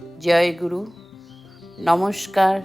জয় গুরু। নমস্কার।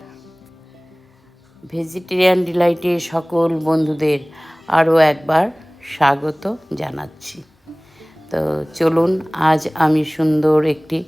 ভেজিটেরিয়ান ডিলাইটে সকল বন্ধুদের আরও একবার স্বাগত জানাচ্ছি। তো চলুন, আজ আমি সুন্দর একটি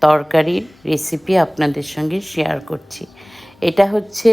তরকারির রেসিপি আপনাদের সঙ্গে শেয়ার করছি। এটা হচ্ছে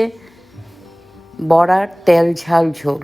বড়ার তেল ঝাল ঝোল।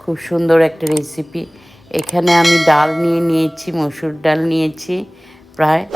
খুব সুন্দর একটা রেসিপি এখানে আমি ডাল নিয়ে নিয়েছি, মসুর ডাল নিয়েছি, প্রায়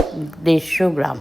দেড়শো গ্রাম।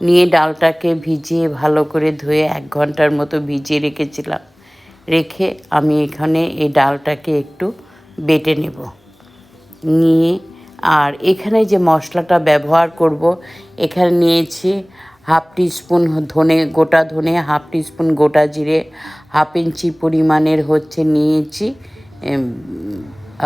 নিয়ে ডালটাকে ভিজিয়ে ভালো করে ধুয়ে এক ঘণ্টার মতো ভিজিয়ে রেখেছিলাম। রেখে আমি এখানে এই ডালটাকে একটু বেটে নেব। নিয়ে আর এখানে যে মশলাটা ব্যবহার করব, এখানে নিয়েছি হাফ টিস্পুন ধনে, গোটা ধনে, হাফ টিস্পুন গোটা জিরে, হাফ ইঞ্চি পরিমাণের হচ্ছে নিয়েছি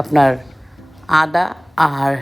আপনার আদা আর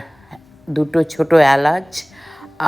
দুটো ছোট এলাচ,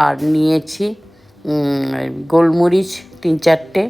আর নিয়েছি গোলমরিচ তিন চারটে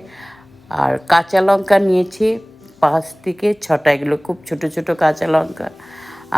আর কাঁচা লঙ্কা নিয়েছি পাঁচ থেকে ছটা, এগুলো খুব ছোট ছোট কাঁচা লঙ্কা।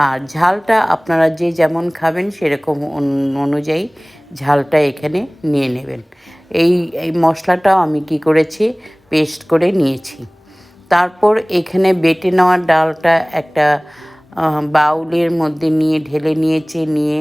আর ঝালটা আপনারা যে যেমন খাবেন সেরকম অনুযায়ী ঝালটা এখানে নিয়ে নেবেন। এই এই মশলাটাও আমি কি করেছি, পেস্ট করে নিয়েছি। তারপর এখানে বেটে নেওয়া ডালটা একটা বাউলের মধ্যে নিয়ে ঢেলে নিয়েছে, নিয়ে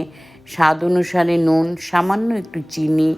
স্বাদ অনুসারে নুন, সামান্য একটু চিনি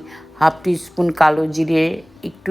হাফ টিস্পুন কালো জিরে, একটু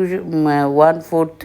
ওয়ান ফোর্থ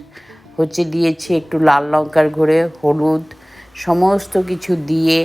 হচ্ছে দিয়েছি একটু লাল লঙ্কার ঘরে হলুদ, সমস্ত কিছু দিয়ে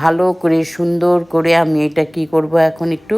ভালো করে সুন্দর করে আমি এটা কি করব এখন একটু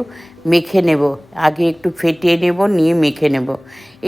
মেখে নেব। আগে একটু ফেটিয়ে নেব, নিয়ে মেখে নেব।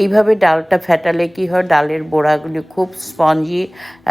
এইভাবে ডালটা ফেটালে কি হয়, ডালের বড়াগুলি খুব স্পঞ্জি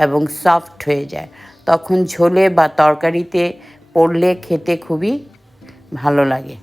এবং সফট হয়ে যায়। তখন ঝোলে বা তরকারিতে পড়লে খেতে খুবই ভালো লাগে।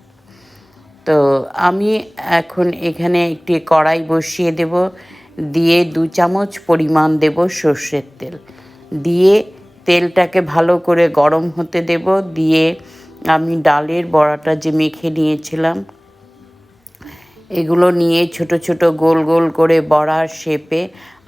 তো আমি এখন এখানে একটি কড়াই বসিয়ে দেব। দিয়ে দু চামচ পরিমাণ দেব সর্ষের তেল। দিয়ে তেলটাকে ভালো করে গরম হতে দেব। দিয়ে আমি ডালের বড়াটা যে মেখে নিয়েছিলাম, এগুলো নিয়ে ছোট ছোট গোল গোল করে বড়ার শেপে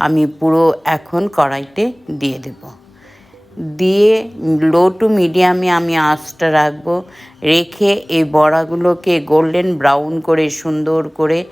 আমি পুরো এখন কড়াইতে দিয়ে দেব। দিয়ে লো টু মিডিয়ামে আমি আঁচটা রাখব। রেখে এই বড়াগুলোকে গোল্ডেন ব্রাউন করে সুন্দর করে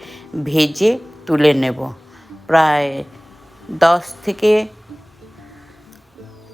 ভেজে তুলে নেব। প্রায় দশ থেকে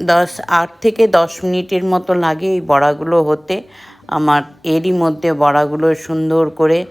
দশ, আট থেকে দশ মিনিটের মতো লাগে এই বড়াগুলো হতে। আমার এরই মধ্যে বড়াগুলো সুন্দর করে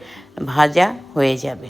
ভাজা হয়ে যাবে।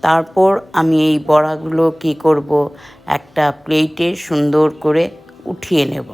তারপর আমি এই বড়াগুলো কি করব? একটা প্লেটে সুন্দর করে উঠিয়ে নেব।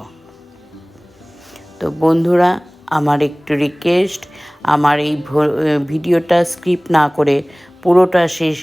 তো বন্ধুরা, আমার একটু রিকোয়েস্ট আমার এই ভিডিওটা স্ক্রিপ্ট না করে পুরোটা শেষ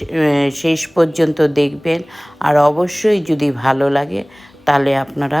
শেষ পর্যন্ত দেখবেন। আর অবশ্যই যদি ভালো লাগে, তাহলে আপনারা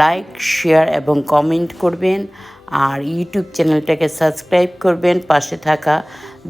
লাইক শেয়ার এবং কমেন্ট করবেন। আর ইউটিউব চ্যানেলটাকে সাবস্ক্রাইব করবেন, পাশে থাকা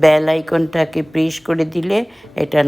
বেল আইকনটাকে প্রেস করে দিলে এটা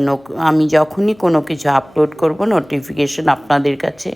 আমি যখনই কোনো কিছু আপলোড করব নোটিফিকেশন আপনাদের কাছে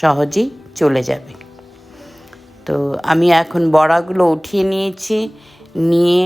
সহজেই চলে যাবে। তো আমি এখন বড়াগুলো উঠিয়ে নিয়েছি, নিয়ে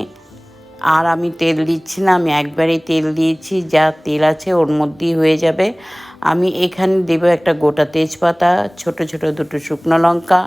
আর আমি তেল দিচ্ছি না, আমি একবারেই তেল দিয়েছি, যা তেল আছে ওর মধ্যেই হয়ে যাবে। আমি এখানে দেব একটা গোটা তেজপাতা, ছোট ছোট দুটো শুকনো লঙ্কা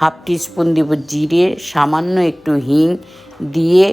হাফ টিস্পুন দেব জিরে, সামান্য একটু হিং দিয়ে।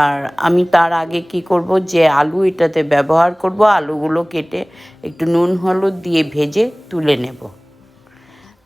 আর আমি তার আগে কি করব যে আলু এটাতে ব্যবহার করব, আলুগুলো কেটে একটু নুন, হলুদ দিয়ে ভেজে তুলে নেব।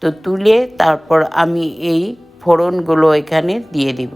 তো তুলে তারপর আমি এই ফোড়নগুলো এখানে দিয়ে দিব।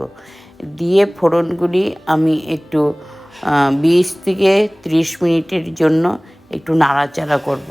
দিয়ে ফোড়নগুলি আমি একটু বিশ থেকে ত্রিশ মিনিটের জন্য একটু নাড়াচাড়া করব।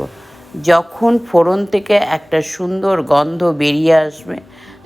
যখন ফোড়ন থেকে একটা সুন্দর গন্ধ বেরিয়ে আসবে,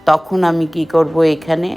তখন আমি কি করব এখানে?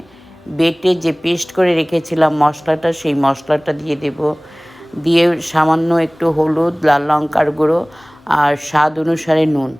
বেটে যে পেস্ট করে রেখেছিলাম মশলাটা, সেই মশলাটা দিয়ে দেব। দিয়ে সামান্য একটু হলুদ, লাল লঙ্কার গুঁড়ো আর স্বাদ অনুসারে নুন।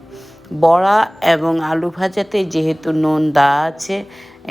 বড়া এবং আলু ভাজাতে যেহেতু নুন দেওয়া আছে,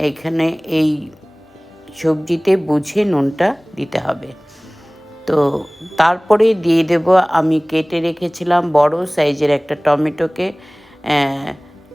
এখানে এই সবজিতে বুঝে নুনটা দিতে হবে। তো তারপরে দিয়ে দেব, আমি কেটে রেখেছিলাম বড় সাইজের একটা টমেটোকে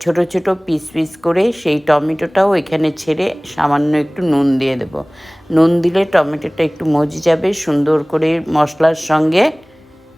ছোট ছোট পিস পিস করে সেই টমেটোটাও এখানে ছেড়ে সামান্য একটু নুন দিয়ে দেব। নুন দিলে টমেটোটা একটু মজে যাবে, সুন্দর করে মশলার সঙ্গে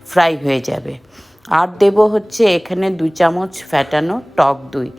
ফ্রাই হয়ে যাবে। আর দেব হচ্ছে এখানে দু চামচ ফ্যাটানো টক দই।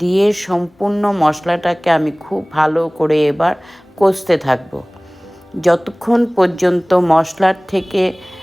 দিয়ে সম্পূর্ণ মশলাটাকে আমি খুব ভালো করে এবার কষতে থাকব। যতক্ষণ পর্যন্ত মশলার থেকে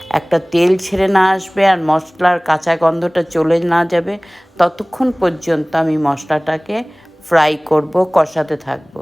একটা তেল ছেড়ে না আসবে আর মশলার কাঁচা গন্ধটা চলে না যাবে, ততক্ষণ পর্যন্ত আমি মশলাটাকে ফ্রাই করব, কষাতে থাকব।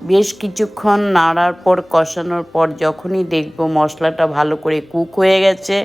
বেশ কিছুক্ষণ নাড়ার পর, কষানোর পর যখনই দেখব মশলাটা ভালো করে কুক হয়ে গেছে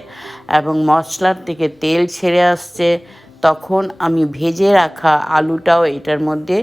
এবং মশলার থেকে তেল ছেড়ে আসছে, তখন আমি ভেজে রাখা আলুটাও এটার মধ্যে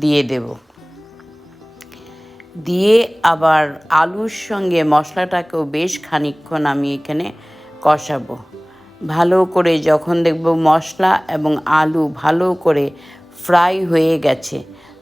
দিয়ে দেব। দিয়ে আবার আলুর সঙ্গে মশলাটাকেও বেশ খানিকক্ষণ আমি এখানে কষাবো। ভালো করে যখন দেখব মশলা এবং আলু ভালো করে ফ্রাই হয়ে গেছে,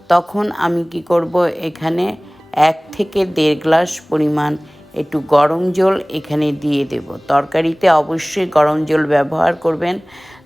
তখন আমি কি করব, এখানে এক থেকে দেড় গ্লাস পরিমাণ একটু গরম জল এখানে দিয়ে দেব। তরকারিতে অবশ্যই গরম জল ব্যবহার করবেন,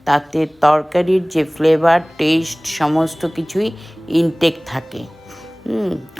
তাতে তরকারির যে ফ্লেভার টেস্ট সমস্ত কিছুই ইনটেক থাকে।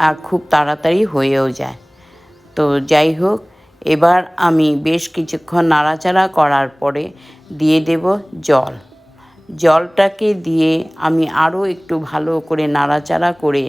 আর খুব তাড়াতাড়ি হয়েও যায়। তো যাই হোক, এবার আমি বেশ কিছুক্ষণ নাড়াচাড়া করার পরে দিয়ে দেব জল। জলটাকে দিয়ে আমি আরও একটু ভালো করে নাড়াচাড়া করে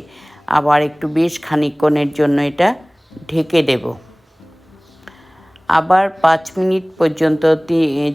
আবার একটু বেশ খানিকক্ষণের জন্য এটা ঢেকে দেব। আবার পাঁচ মিনিট পর্যন্ত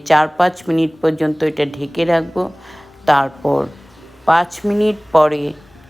চার পাঁচ মিনিট পর্যন্ত এটা ঢেকে রাখব। তারপর পাঁচ মিনিট পরে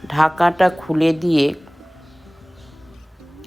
ঢাকাটা খুলে দিয়ে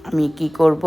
আমি কি করব?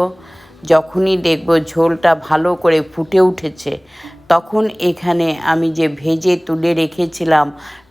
যখনই দেখব ঝোলটা ভালো করে ফুটে উঠেছে, তখন এখানে আমি যে ভেজে তুলে রেখেছিলাম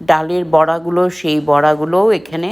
ডালের বড়াগুলো, সেই বড়াগুলোও এখানে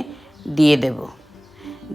দিয়ে দেব।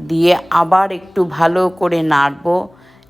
দিয়ে আবার একটু ভালো করে নাড়ব,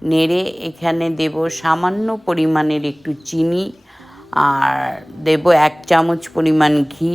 নেড়ে এখানে দেব সামান্য পরিমাণের একটু চিনি, আর দেব এক চামচ পরিমাণ ঘি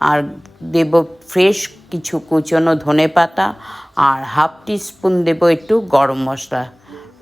আর দেব ফ্রেশ কিছু কুচনো ধনে পাতা আর হাফ টিস্পুন দেব একটু গরম মশলা।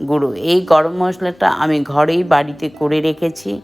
গুঁড়ো। এই গরম মশলাটা আমি ঘরেই বাড়িতে করে রেখেছি।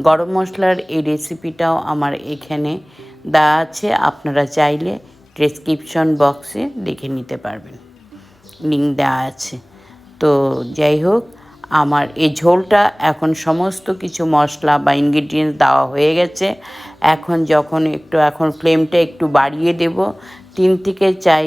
গরম মশলার এই রেসিপিটাও আমার এখানে দেওয়া আছে। আপনারা চাইলে ডেসক্রিপশন বক্সে দেখে নিতে পারবেন। লিঙ্ক দেওয়া আছে। তো যাই হোক আমার এই ঝোলটা এখন সমস্ত কিছু মশলা বা ইনগ্রিডিয়েন্টস দেওয়া হয়ে গেছে। এখন যখন একটু, এখন ফ্লেমটা একটু বাড়িয়ে দেব, তিন থেকে চাই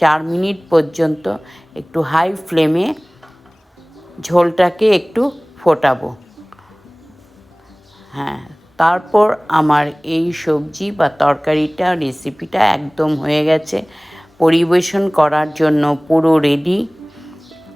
চার মিনিট পর্যন্ত একটু হাই ফ্লেমে ঝোলটাকে একটু ফোটাবো। হ্যাঁ তারপর আমার এই সবজি বা তরকারিটা রেসিপিটা একদম হয়ে গেছে। পরিবেশন করার জন্য পুরো রেডি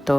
তো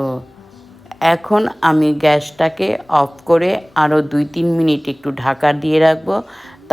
এখন আমি গ্যাসটাকে অফ করে আরও দুই তিন মিনিট একটু ঢাকা দিয়ে রাখব,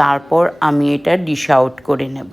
তারপর আমি এটা ডিশ আউট করে নেব।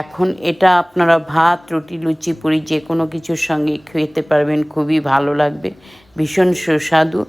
এখন এটা আপনারা ভাত, রুটি, লুচি, পুরি যে কোনো কিছুর সঙ্গে খেতে পারবেন, খুবই ভালো লাগবে, ভীষণ সুস্বাদু।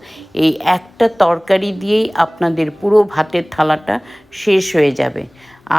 এই একটা তরকারি দিয়েই আপনাদের পুরো ভাতের থালাটা শেষ হয়ে যাবে।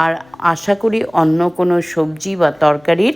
আর আশা করি অন্য কোনো সবজি বা তরকারির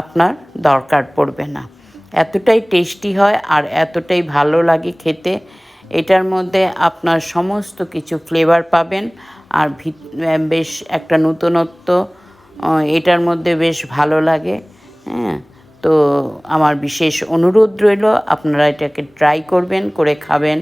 আপনার দরকার পড়বে না। এতটাই টেস্টি হয় আর এতটাই ভালো লাগে খেতে। এটার মধ্যে আপনার সমস্ত কিছু ফ্লেভার পাবেন। আর বেশ একটা নতুনত্ব এটার মধ্যে বেশ ভালো লাগে। হ্যাঁ তো আমার বিশেষ অনুরোধ রইল, আপনারা এটাকে ট্রাই করবেন, করে খাবেন।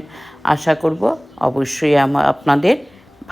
আশা করব অবশ্যই আমার আপনাদের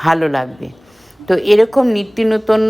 ভালো লাগবে। তো এরকম নিত্য নতুন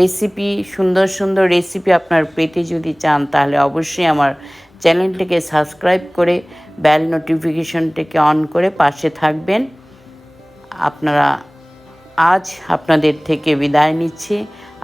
রেসিপি সুন্দর সুন্দর রেসিপি আপনার পেতে যদি চান, তাহলে অবশ্যই আমার চ্যানেলটিকে সাবস্ক্রাইব করে বেল নোটিফিকেশনটিকে অন করে পাশে থাকবেন। আপনারা আজ আপনাদের থেকে বিদায় নিচ্ছি।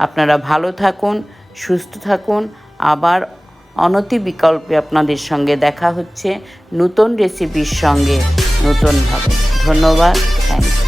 আপনারা ভালো থাকুন, সুস্থ থাকুন। আবার অনতি বিকল্পে আপনাদের সঙ্গে দেখা হচ্ছে নতুন রেসিপির সঙ্গে নতুনভাবে। ধন্যবাদ থ্যাংক ইউ